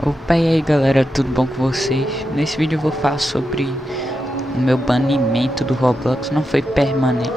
Opa e aí galera, tudo bom com vocês? Nesse vídeo eu vou falar sobre o meu banimento do Roblox, não foi permanente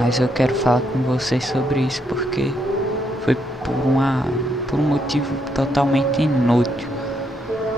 Mas eu quero falar com vocês sobre isso porque foi por, uma, por um motivo totalmente inútil.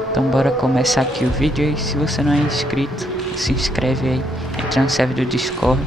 Então bora começar aqui o vídeo e se você não é inscrito, se inscreve aí Entra no server do Discord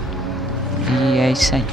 E é isso aí.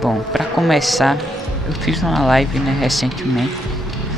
Bom, pra começar, eu fiz uma live né, recentemente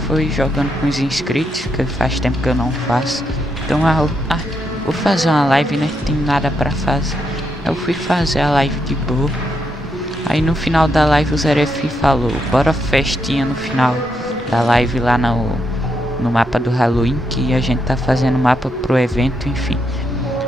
foi jogando com os inscritos, que faz tempo que eu não faço. Então, ah, ah vou fazer uma live, né? Tem nada pra fazer. Eu fui fazer a live de boa. Aí no final da live o Zerefi falou, bora festinha no final da live lá no, no mapa do Halloween, que a gente tá fazendo mapa pro evento, enfim.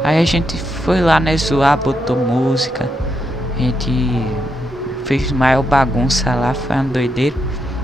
Aí a gente foi lá, né, zoar, botou música. A gente fez maior bagunça lá, foi uma doideira.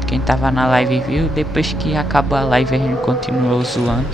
Quem tava na live viu. Depois que acabou a live a gente continuou zoando.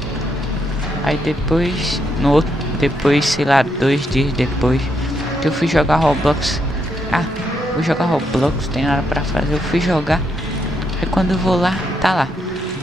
Aí depois, no outro, depois, sei lá, dois dias depois, que eu fui jogar Roblox. Ah, vou jogar Roblox, tem nada pra fazer. Eu fui jogar. Aí quando eu vou lá, tá lá.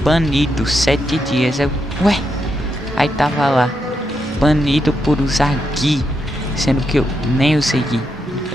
Banido, sete dias. Eu, ué, aí tava lá. Banido por usar Gui. Sendo que eu nem usei Gui.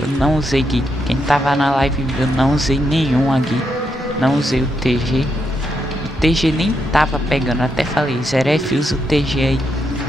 Eu não usei Gui. Quem tava na live eu não usei nenhum aqui não usei o TG. O TG nem tava pegando, até falei, Zeref usa o TG aí,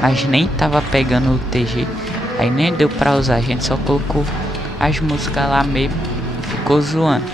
mas nem tava pegando o TG. Aí nem deu pra usar, a gente só colocou as músicas lá mesmo ficou zoando.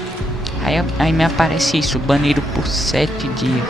Aí, aí me aparece isso, banido por 7 dias.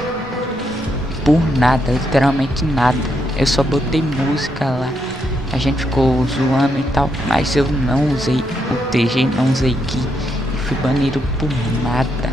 Por nada, literalmente nada. Eu só botei música lá. A gente ficou zoando e tal, mas eu não usei o TG, não usei Gui e fui banido por nada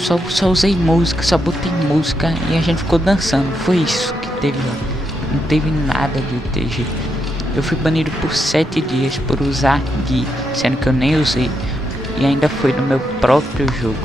só, só usei música, só botei música e a gente ficou dançando. Foi isso que teve lá. Não teve nada de TG. Eu fui banido por 7 dias por usar Gui, sendo que eu nem usei. E ainda foi no meu próprio jogo.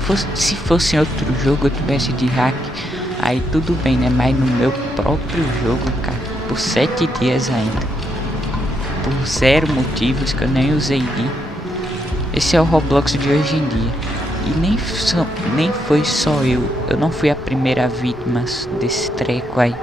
Fosse, se fosse em outro jogo eu tivesse de hack, aí tudo bem, né? Mas no meu próprio jogo, cara, por 7 dias ainda. Por zero motivos que eu nem usei Gui. Esse é o Roblox de hoje em dia. E nem, nem foi só eu. Eu não fui a primeira vítima desse treco aí.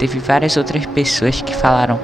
Teve várias outras pessoas que falaram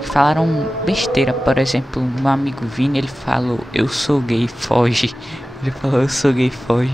que falaram besteira. Por exemplo, meu amigo Vini, ele falou: "Eu sou gay, foge". Ele falou: "Eu sou gay, foge".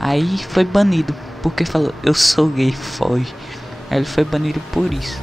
Aí foi banido porque falou: "Eu sou gay, foge". Aí ele foi banido por isso.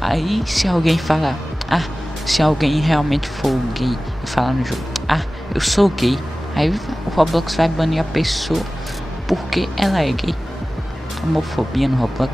Aí se alguém falar: "Ah, se alguém realmente for gay e falar no jogo: "Ah, eu sou gay", Aí o Roblox vai banir a pessoa porque ela é gay. Homofobia no Roblox.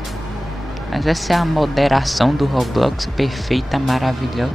Mas essa é a moderação do Roblox perfeita, maravilhosa.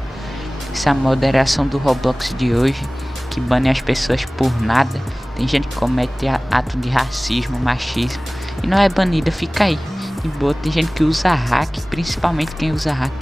Essa é a moderação do Roblox de hoje que bane as pessoas por nada. Tem gente que comete ato de racismo, machismo e não é banida, fica aí. E boa, tem gente que usa hack, principalmente quem usa hack.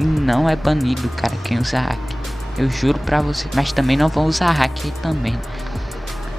E não é banido, cara, quem usa hack. Eu juro pra você. Mas também não vão usar hack aí também.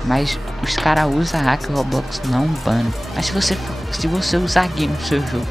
Mas os caras usam hack Roblox não bane. Mas se você se você usar game no seu jogo,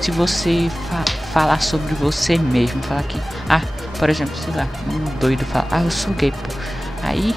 se você fa falar sobre você mesmo, falar que, ah, por exemplo, sei lá, um doido fala, ah, eu sou gay, pô. Aí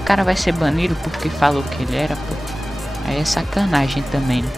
o cara vai ser banido porque falou que ele era, pô. Aí é sacanagem também. Né?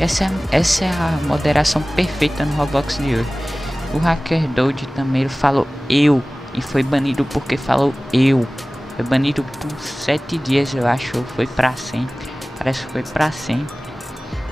Essa é, essa é a moderação perfeita no Roblox de hoje. O hacker Doge também falou eu e foi banido porque falou eu. Foi banido por sete dias, eu acho. Foi pra sempre. Parece que foi pra sempre.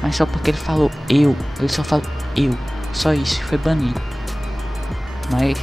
Mas só porque ele falou eu. Ele só falou eu. Só isso. Foi banido. Mas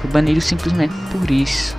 foi banido simplesmente por isso.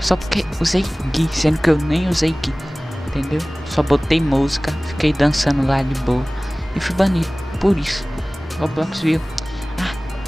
Só porque usei Gui, sendo que eu nem usei Gui. Entendeu? Só botei música, fiquei dançando lá de boa. E fui banido por isso. Roblox viu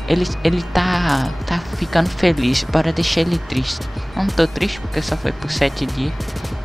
ele, ele tá, tá ficando feliz, bora deixar ele triste. Não tô triste porque só foi por 7 dias.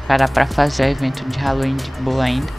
Para pra fazer o evento de Halloween de boa ainda.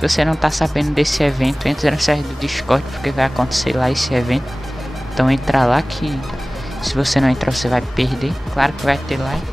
Se você não tá sabendo desse evento, entra no server do Discord porque vai acontecer lá esse evento. Então entra lá que se você não entrar você vai perder. Claro que vai ter live.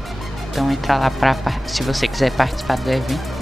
Então entra lá pra, se você quiser participar do evento.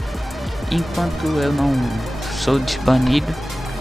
Enquanto eu não sou desbanido,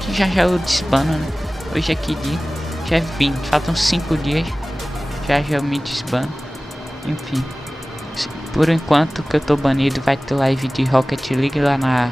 que já já eu desbano, né? Hoje é que dia já 20, faltam 5 dias. Já já eu me desbano. Enfim. Por enquanto que eu tô banido, vai ter live de Rocket League lá na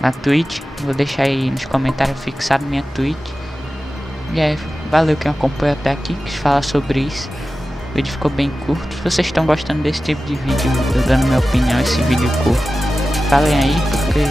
na Twitch. Vou deixar aí nos comentários fixado minha Twitch. E é, valeu quem acompanhou até aqui, quis falar sobre isso. O vídeo ficou bem curto. Se vocês estão gostando desse tipo de vídeo, eu dando minha opinião, esse vídeo curto, falem aí, porque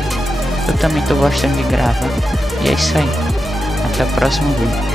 eu também tô gostando de gravar. E é isso aí. Até o próximo vídeo.